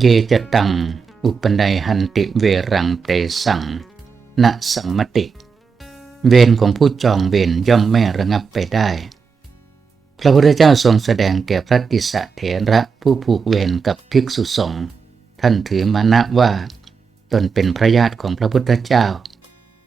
เยจตัง อุปนัยหันติเวรังเตสังณสัมมติ เวรของผู้จองเวรย่อมไม่ระงับไปได้ พระพุทธเจ้าทรงแสดงแก่พระติสะเถระผู้ผูกเวรกับภิกษุสงฆ์ท่านถือมานะว่า ตนเป็นพระญาติของพระพุทธเจ้า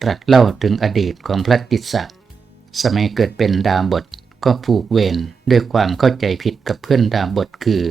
ตรัสเล่าถึงอดีตของพระติสสะสมัยเกิดเป็นดาบทก็ผูกเวรด้วยความเข้าใจผิดกับเพื่อนดาบทคือ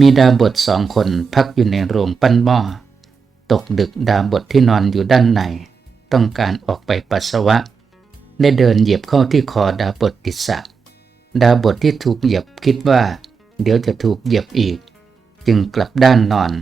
มีดาบทสองคนพักอยู่ในโรงปั้นหม้อ ตกดึกดาบทที่นอนอยู่ด้านใน ต้องการออกไปปัสสาวะ ได้เดินเหยียบเข้าที่คอดาบทติสสะดาบทที่ถูกเหยียบคิดว่า เดี๋ยวจะถูกเหยียบอีก จึงกลับด้านนอน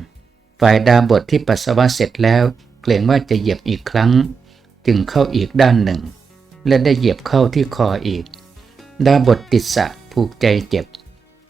ฝ่ายดาบทที่ปัสสาวะเสร็จแล้ว เกรงว่าจะเหยียบอีกครั้ง จึงเข้าอีกด้านหนึ่ง และได้เหยียบเข้าที่คออีก ดาบทติสะผูกใจเจ็บ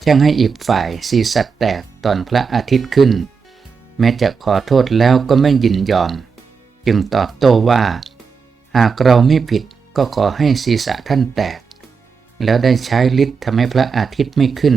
ช่างให้อีกฝ่ายศีรษะแตกตอนพระอาทิตย์ขึ้น แม้จะขอโทษแล้วก็ไม่ยินยอม จึงตอบโต้ว่า หากเราไม่ผิดก็ขอให้ศีรษะท่านแตก แล้วได้ใช้ฤทธิ์ทำให้พระอาทิตย์ไม่ขึ้น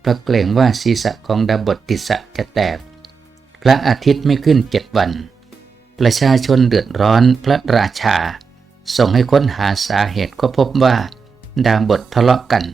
เพราะเกรงว่าศีรษะของดาบทติสะจะแตก พระอาทิตย์ไม่ขึ้นเจ็ดวัน ประชาชนเดือดร้อนพระราชา ส่งให้ค้นหาสาเหตุก็พบว่า ดาบททะเลาะกัน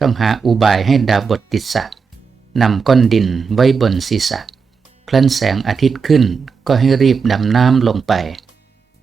ต้องหาอุบายให้ดาบทติสะนำก้อนดินไว้บนศีรษะครั้นแสงอาทิตย์ขึ้นก็ให้รีบดำน้ำลงไป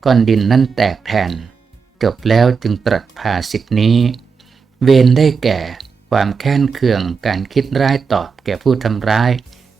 ก้อนดินนั้นแตกแทน จบแล้วจึงตรัสภาสิทธินี้ เวรได้แก่ความแค้นเคืองการคิดร้ายตอบแก่ผู้ทำร้าย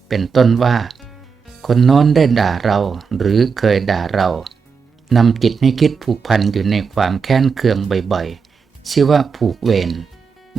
เป็นต้นว่า คนโน้นได้ด่าเราหรือเคยด่าเรานำจิตให้คิดผูกพันอยู่ในความแค้นเคืองบ่อยๆชื่อว่าผูกเวร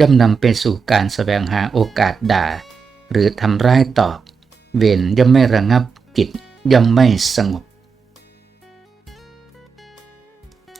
ย่อมนำไปสู่การแสวงหาโอกาสด่า หรือทำร้ายตอบ เวรย่อมไม่ระงับกิจย่อมไม่สงบ